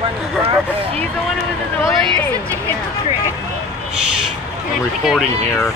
She's the one who was in the well, way. You're such a hypocrite. Yeah. Shh. I'm reporting here.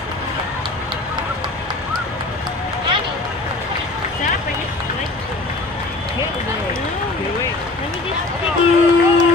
Ooh.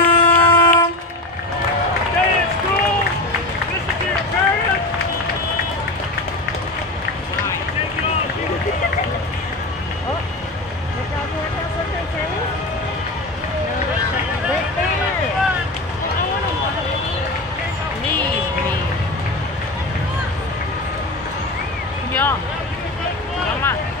Toma.